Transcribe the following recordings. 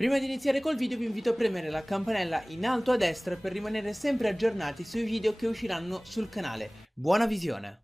Prima di iniziare col video vi invito a premere la campanella in alto a destra per rimanere sempre aggiornati sui video che usciranno sul canale. Buona visione!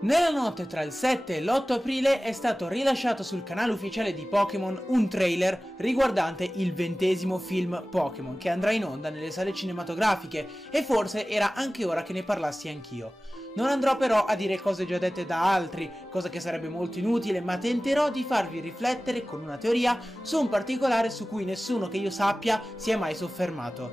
Nella notte tra il 7 e l'8 aprile è stato rilasciato sul canale ufficiale di Pokémon un trailer riguardante il ventesimo film Pokémon che andrà in onda nelle sale cinematografiche e forse era anche ora che ne parlassi anch'io. Non andrò però a dire cose già dette da altri, cosa che sarebbe molto inutile, ma tenterò di farvi riflettere con una teoria su un particolare su cui nessuno che io sappia si è mai soffermato.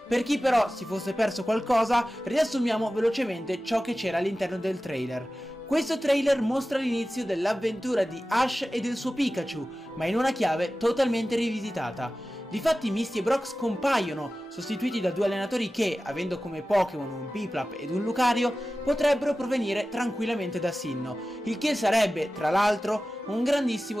Per chi però si fosse perso qualcosa, riassumiamo velocemente ciò che c'era all'interno del trailer. Questo trailer mostra l'inizio dell'avventura di Ash e del suo Pikachu, ma in una chiave totalmente rivisitata. Difatti Misty e Brock scompaiono, sostituiti da due allenatori che, avendo come Pokémon un Piplup ed un Lucario, potrebbero provenire tranquillamente da Sinnoh, il che sarebbe, tra l'altro, un grandissimo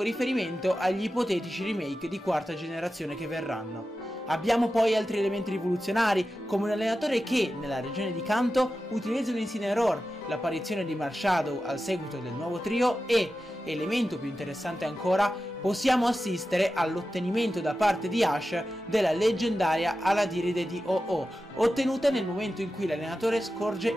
riferimento agli ipotetici remake di quarta generazione che verranno. Abbiamo poi altri elementi rivoluzionari, come un allenatore che, nella regione di Kanto, utilizza un Incineroar, l'apparizione di Marshadow al seguito del nuovo trio e, elemento più interessante ancora, possiamo assistere all'ottenimento da parte di Ash della leggendaria Aladiride di OO, ottenuta nel momento in cui l'allenatore scorge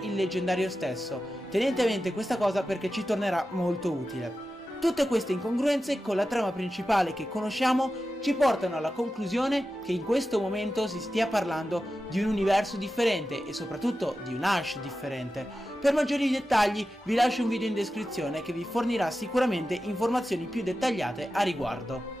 il leggendario stesso. Tenete a mente questa cosa perché ci tornerà molto utile. Tutte queste incongruenze con la trama principale che conosciamo ci portano alla conclusione che in questo momento si stia parlando di un universo differente e soprattutto di un Ash differente. Per maggiori dettagli vi lascio un video in descrizione che vi fornirà sicuramente informazioni più dettagliate a riguardo.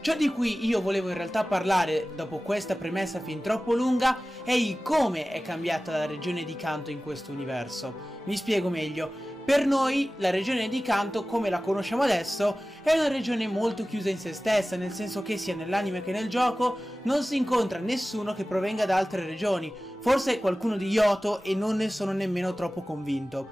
Ciò di cui io volevo in realtà parlare dopo questa premessa fin troppo lunga è il come è cambiata la regione di Kanto in questo universo. Mi spiego meglio. Per noi la regione di Kanto, come la conosciamo adesso, è una regione molto chiusa in se stessa, nel senso che sia nell'anime che nel gioco non si incontra nessuno che provenga da altre regioni, forse qualcuno di Yoto e non ne sono nemmeno troppo convinto.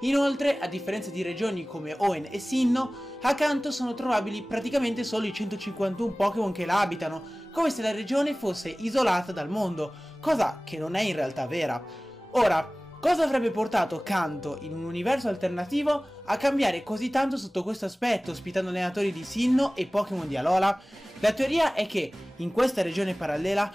Inoltre, a differenza di regioni come Oen e Sinnoh, a Kanto sono trovabili praticamente solo i 151 Pokémon che la abitano, come se la regione fosse isolata dal mondo, cosa che non è in realtà vera. Ora, Cosa avrebbe portato Kanto, in un universo alternativo, a cambiare così tanto sotto questo aspetto, ospitando allenatori di Sinnoh e Pokémon di Alola? La teoria è che, in questa regione parallela,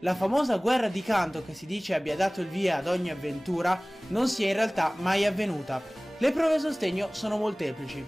la famosa guerra di Kanto che si dice abbia dato il via ad ogni avventura, non sia in realtà mai avvenuta. Le prove a sostegno sono molteplici.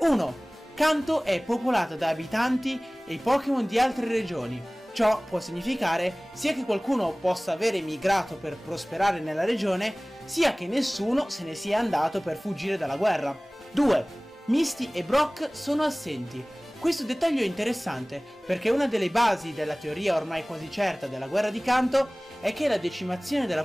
1. Kanto è popolata da abitanti e Pokémon di altre regioni, Ciò può significare sia che qualcuno possa aver emigrato per prosperare nella regione, sia che nessuno se ne sia andato per fuggire dalla guerra. 2. Misty e Brock sono assenti. Questo dettaglio è interessante perché una delle basi della teoria ormai quasi certa della guerra di Kanto è che la decimazione della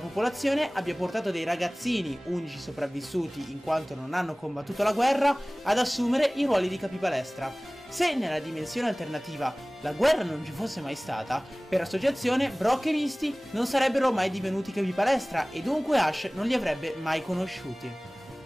popolazione abbia portato dei ragazzini, unici sopravvissuti in quanto non hanno combattuto la guerra, ad assumere i ruoli di capipalestra. Se nella dimensione alternativa la guerra non ci fosse mai stata, per associazione Brock e Misty non sarebbero mai divenuti capipalestra e dunque Ash non li avrebbe mai conosciuti.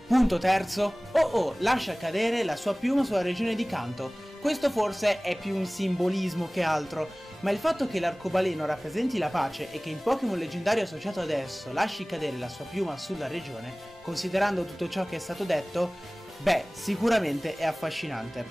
Punto terzo. Oh oh lascia cadere la sua piuma sulla regione di Kanto. Questo forse è più un simbolismo che altro, ma il fatto che l'arcobaleno rappresenti la pace e che il Pokémon leggendario associato adesso lasci cadere la sua piuma sulla regione, considerando tutto ciò che è stato detto, beh, sicuramente è affascinante.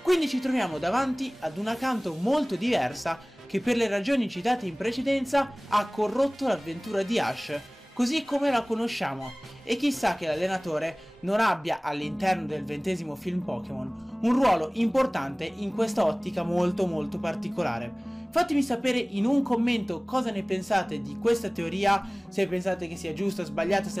Quindi ci troviamo davanti ad una canto molto diversa che per le ragioni citate in precedenza ha corrotto l'avventura di Ash, così come la conosciamo, e chissà che l'allenatore non abbia all'interno del ventesimo film Pokémon un ruolo importante in questa ottica molto molto particolare. Fatemi sapere in un commento cosa ne pensate di questa teoria, se pensate che sia giusta sbagliata, se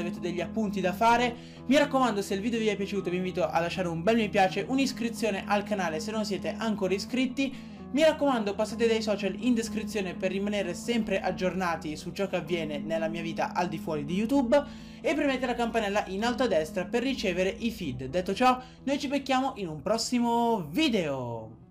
avete degli appunti da fare. Mi raccomando, se il video vi è piaciuto vi invito a lasciare un bel mi piace, un'iscrizione al canale se non siete ancora iscritti. Mi raccomando passate dai social in descrizione per rimanere sempre aggiornati su ciò che avviene nella mia vita al di fuori di YouTube e premete la campanella in alto a destra per ricevere i feed. Detto ciò, noi ci becchiamo in un prossimo video!